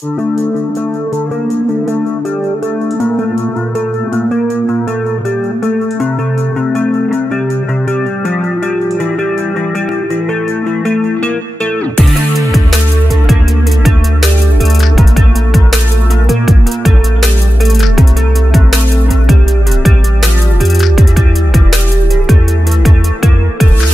Música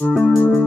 Música